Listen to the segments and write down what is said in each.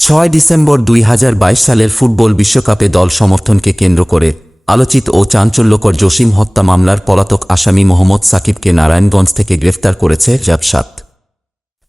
ছয় ডিসেম্বর দুই হাজার বাইশ সালের ফুটবল বিশ্বকাপে দল সমর্থনকে কেন্দ্র করে আলোচিত ও চাঞ্চল্যকর জসিম হত্যা মামলার পলাতক আসামি মোহাম্মদ সাকিবকে নারায়ণগঞ্জ থেকে গ্রেফতার করেছে র্যাবসাত।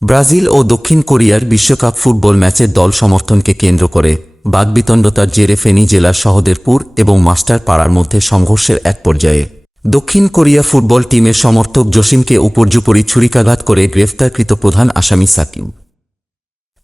ব্রাজিল ও দক্ষিণ কোরিয়ার বিশ্বকাপ ফুটবল ম্যাচের দল সমর্থনকে কেন্দ্র করে বাগবিতণ্ডতার জেরে ফেনী জেলার সহদেরপুর এবং মাস্টার পাড়ার মধ্যে সংঘর্ষের এক পর্যায়ে। দক্ষিণ কোরিয়া ফুটবল টিমের সমর্থক জসিমকে উপর্যুপরি ছুরিকাঘাত করে গ্রেফতারকৃত প্রধান আসামি সাকিব।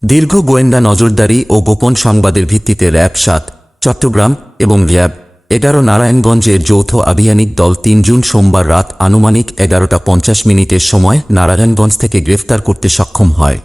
দীর্ঘ গোয়েন্দা নজরদারি ও গোপন সংবাদের ভিত্তিতে র্যাব সাত, চট্টগ্রাম এবং র্যাব এগারো নারায়ণগঞ্জের যৌথ আভিযানিক দল তিন জুন সোমবার রাত আনুমানিক এগারোটা পঞ্চাশ মিনিটের সময় নারায়ণগঞ্জ থেকে গ্রেফতার করতে সক্ষম হয়।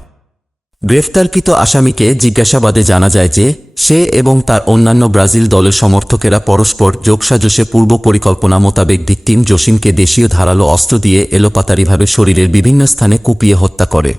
গ্রেফতারকৃত আসামিকে জিজ্ঞাসাবাদে জানা যায় যে, সে এবং তার অন্যান্য ব্রাজিল দলের সমর্থকেরা পরস্পর যোগসাজসে পূর্ব পরিকল্পনা মোতাবেক ভিকটিম জসিমকে দেশীয় ধারালো অস্ত্র দিয়ে এলোপাতারিভাবে শরীরের বিভিন্ন স্থানে কুপিয়ে হত্যা করে।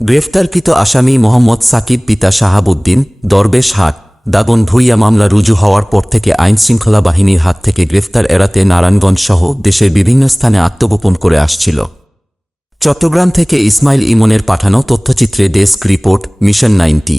গ্রেফতারকৃত আসামি মোহাম্মদ সাকিব পিতা শাহাবুদ্দিন, দরবেশ হাট, দাগন ভুইয়া মামলা রুজু হওয়ার পর থেকে আইন শৃঙ্খলা বাহিনীর হাত থেকে গ্রেফতার এড়াতে নারায়ণগঞ্জ সহ দেশের বিভিন্ন স্থানে আত্মগোপন করে আসছিল। চট্টগ্রাম থেকে ইসমাইল ইমনের পাঠানো তথ্যচিত্রে desk report, mission ninety.